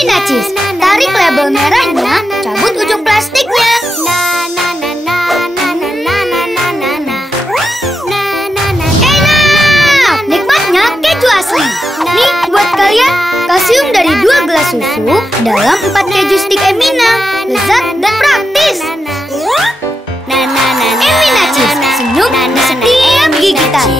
Emina Nacis, Tarik label merahnya, cabut ujung plastiknya. Enak! Nikmatnya keju asli. Nih, buat kalian, kalsium dari dua gelas susu dalam empat keju stick Emina. Lezat.